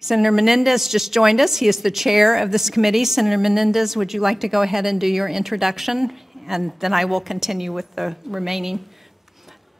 Senator Menendez just joined us. He is the chair of this committee. Senator Menendez, would you like to go ahead and do your introduction? And then I will continue with the remaining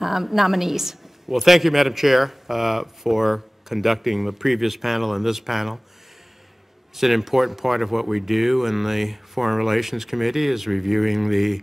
um, nominees. Well, thank you, Madam Chair, uh, for conducting the previous panel and this panel. It's an important part of what we do in the Foreign Relations Committee is reviewing the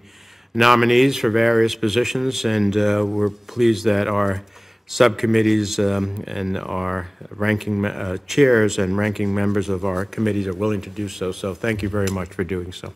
nominees for various positions, and uh, we're pleased that our subcommittees um, and our ranking uh, chairs and ranking members of our committees are willing to do so. So thank you very much for doing so.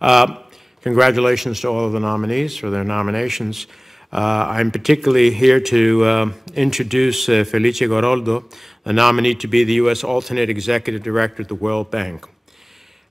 Uh, congratulations to all of the nominees for their nominations. Uh, I'm particularly here to uh, introduce uh, Felice Gorordo, the nominee to be the U.S. alternate executive director at the World Bank.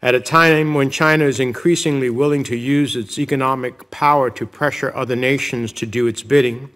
At a time when China is increasingly willing to use its economic power to pressure other nations to do its bidding,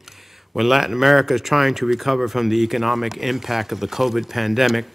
when Latin America is trying to recover from the economic impact of the COVID pandemic,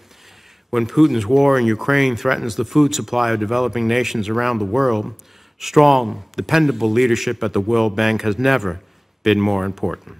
when Putin's war in Ukraine threatens the food supply of developing nations around the world, strong, dependable leadership at the World Bank has never been more important.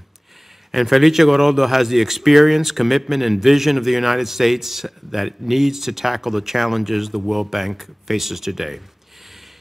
And Felice Gorordo has the experience, commitment, and vision of the United States that needs to tackle the challenges the World Bank faces today.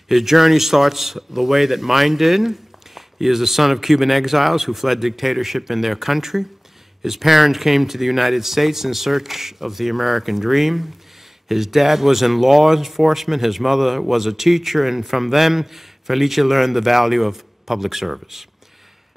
His journey starts the way that mine did he is the son of Cuban exiles who fled dictatorship in their country. His parents came to the United States in search of the American dream. His dad was in law enforcement, his mother was a teacher, and from them, Felice learned the value of public service.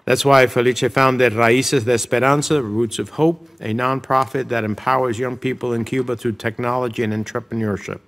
That's why Felice founded Raíces de Esperanza, Roots of Hope, a nonprofit that empowers young people in Cuba through technology and entrepreneurship.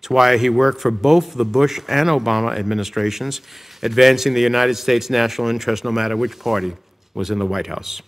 It's why he worked for both the Bush and Obama administrations, advancing the United States national interest no matter which party was in the White House.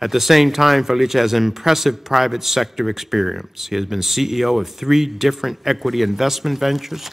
At the same time, Felice has impressive private sector experience. He has been CEO of three different equity investment ventures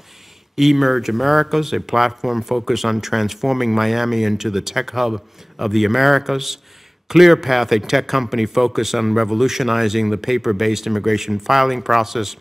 Emerge Americas, a platform focused on transforming Miami into the tech hub of the Americas. ClearPath, a tech company focused on revolutionizing the paper based immigration filing process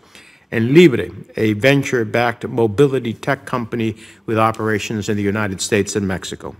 and Libre, a venture backed mobility tech company with operations in the United States and Mexico.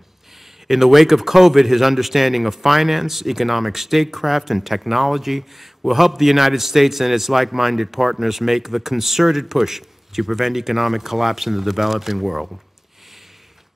In the wake of COVID, his understanding of finance, economic statecraft, and technology will help the United States and its like minded partners make the concerted push to prevent economic collapse in the developing world.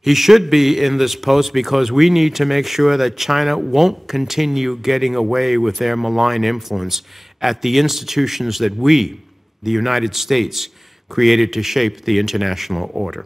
He should be in this post because we need to make sure that China won't continue getting away with their malign influence at the institutions that we, the United States created to shape the international order.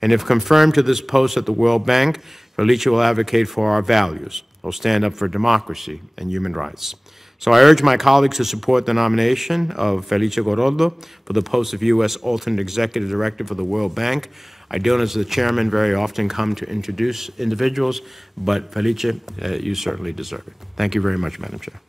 And if confirmed to this post at the World Bank, Felice will advocate for our values. He'll stand up for democracy and human rights. So I urge my colleagues to support the nomination of Felice Gorordo for the post of U.S. Alternate Executive Director for the World Bank. I don't, as the chairman, very often come to introduce individuals, but Felice, uh, you certainly deserve it. Thank you very much, Madam Chair.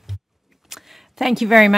Thank you very much.